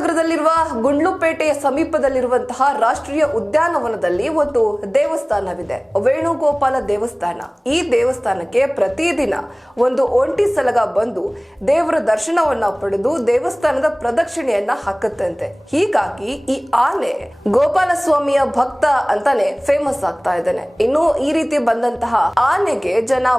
ಚಾಮರಾಜನಗರದಲ್ಲಿರುವ ಗುಂಡ್ಲುಪೇಟೆಯ ಸಮೀಪದಲ್ಲಿರುವಂತಹ ರಾಷ್ಟ್ರೀಯ ಉದ್ಯಾನವನದಲ್ಲಿ ಒಂದು ದೇವಸ್ಥಾನವಿದೆ. ವೇಣುಗೋಪಾಲ ದೇವಸ್ಥಾನ. ಈ ದೇವಸ್ಥಾನಕ್ಕೆ ಪ್ರತಿದಿನ ಒಂದು ಒಂಟಿ ಸಲಗ ಬಂದು ದೇವರ ದರ್ಶನವನ್ನ ಪಡೆದು ದೇವಸ್ಥಾನದ ಪ್ರದಕ್ಷಿಣೆಯನ್ನ ಹಾಕುತ್ತಂತೆ. ಹೀಗಾಗಿ ಈ ಆನೆ ಗೋಪಾಲಸ್ವಾಮಿಯ ಭಕ್ತ ಅಂತಾನೆ ಫೇಮಸ್ ಆಗ್ತಾ ಇದ್ದಾನೆ. ಇನ್ನು ಈ ರೀತಿ ಬಂದಂತಹ ಆನೆಗೆ ಜನ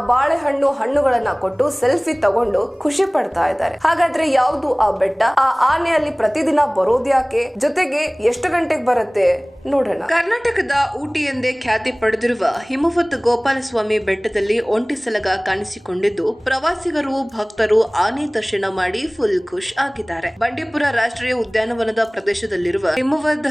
ಬಾಳೆಹಣ್ಣು ಹಣ್ಣುಗಳನ್ನ ಕೊಟ್ಟು ಸೆಲ್ಫಿ ತಗೊಂಡು ಖುಷಿ ಪಡ್ತಾ ಇದ್ದಾರೆ. ಹಾಗಾದ್ರೆ ಯಾವುದು ಆ ಬೆಟ್ಟ? ಆ ಆನೆ ಅಲ್ಲಿ ಪ್ರತಿದಿನ ಬರೋದ್ಯಾಕೆ ಜೊತೆಗೆ ಎಷ್ಟು ಗಂಟೆಗೆ ಬರುತ್ತೆ? ನೋಡೋಣ. ಕರ್ನಾಟಕದ ಊಟಿ ಎಂದೇ ಖ್ಯಾತಿ ಪಡೆದಿರುವ ಹಿಮವತ್ ಗೋಪಾಲಸ್ವಾಮಿ ಬೆಟ್ಟದಲ್ಲಿ ಒಂಟಿ ಸಲಗ ಕಾಣಿಸಿಕೊಂಡಿದ್ದು, ಪ್ರವಾಸಿಗರು, ಭಕ್ತರು ಆನೆ ದರ್ಶನ ಮಾಡಿ ಫುಲ್ ಖುಷ್ ಆಗಿದ್ದಾರೆ. ಬಂಡೀಪುರ ರಾಷ್ಟ್ರೀಯ ಉದ್ಯಾನವನದ ಪ್ರದೇಶದಲ್ಲಿರುವ ಹಿಮವದ್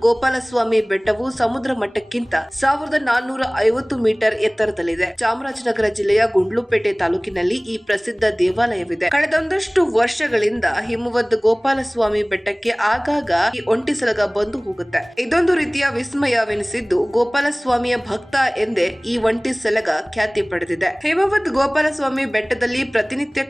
ಗೋಪಾಲಸ್ವಾಮಿ ಬೆಟ್ಟವು ಸಮುದ್ರ ಮಟ್ಟಕ್ಕಿಂತ ಸಾವಿರದ ನಾನ್ನೂರ ಐವತ್ತು ಮೀಟರ್ ಎತ್ತರದಲ್ಲಿದೆ. ಚಾಮರಾಜನಗರ ಜಿಲ್ಲೆಯ ಗುಂಡ್ಲುಪೇಟೆ ತಾಲೂಕಿನಲ್ಲಿ ಈ ಪ್ರಸಿದ್ಧ ದೇವಾಲಯವಿದೆ. ಕಳೆದೊಂದಷ್ಟು ವರ್ಷಗಳಿಂದ ಹಿಮವದ್ ಗೋಪಾಲಸ್ವಾಮಿ ಬೆಟ್ಟಕ್ಕೆ ಆಗಾಗ ಈ ಒಂಟಿ ಸಲಗ ಬಂದು ಹೋಗುತ್ತೆ. ಇದೊಂದು ರೀತಿಯ ವಿಸ್ಮಯವೆನಿಸಿದ್ದು ಗೋಪಾಲಸ್ವಾಮಿಯ ಭಕ್ತ ಎಂದೇ ಈ ಒಂಟಿ ಸಲಗ ಖ್ಯಾತಿ ಪಡೆದಿದೆ. ಹೇಮಾವತ್ ಗೋಪಾಲಸ್ವಾಮಿ ಬೆಟ್ಟದಲ್ಲಿ ಪ್ರತಿನಿತ್ಯ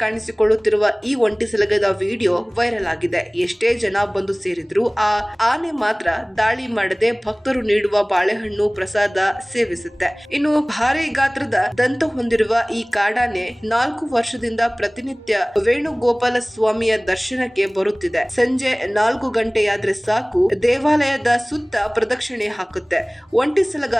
ಕಾಣಿಸಿಕೊಳ್ಳುತ್ತಿರುವ ಈ ಒಂಟಿ ಸಲಗದ ವಿಡಿಯೋ ವೈರಲ್ ಆಗಿದೆ. ಎಷ್ಟೇ ಜನ ಬಂದು ಸೇರಿದ್ರು ಆ ಆನೆ ಮಾತ್ರ ದಾಳಿ ಮಾಡದೆ ಭಕ್ತರು ನೀಡುವ ಬಾಳೆಹಣ್ಣು ಪ್ರಸಾದ ಸೇವಿಸುತ್ತೆ. ಇನ್ನು ಭಾರಿ ಗಾತ್ರದ ದಂತ ಹೊಂದಿರುವ ಈ ಕಾಡಾನೆ ನಾಲ್ಕು ವರ್ಷದಿಂದ ಪ್ರತಿನಿತ್ಯ ವೇಣುಗೋಪಾಲ ಸ್ವಾಮಿಯ ದರ್ಶನಕ್ಕೆ ಬರುತ್ತಿದೆ. ಸಂಜೆ ನಾಲ್ಕು ಗಂಟೆಯಾದ್ರೆ ಸಾಕು, ದೇವಾಲಯದ ಸುತ್ತ ಪ್ರದಕ್ಷಿಣೆ ಹಾಕುತ್ತೆ. ಒಂಟಿ ಸಲಗ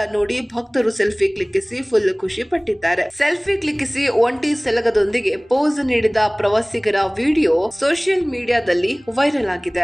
ನೋಡಿ ಭಕ್ತರು ಸೆಲ್ಫಿ ಕ್ಲಿಕ್ಕಿಸಿ ಫುಲ್ ಖುಷಿ ಪಟ್ಟಿದ್ದಾರೆ. ಸೆಲ್ಫಿ ಕ್ಲಿಕ್ಕಿಸಿ ಒಂಟಿ ಸಲಗದೊಂದಿಗೆ ಪೋಸ್ ನೀಡಿದ ಪ್ರವಾಸಿಗರ ವಿಡಿಯೋ ಸೋಷಿಯಲ್ ಮೀಡಿಯಾದಲ್ಲಿ ವೈರಲ್ ಆಗಿದೆ.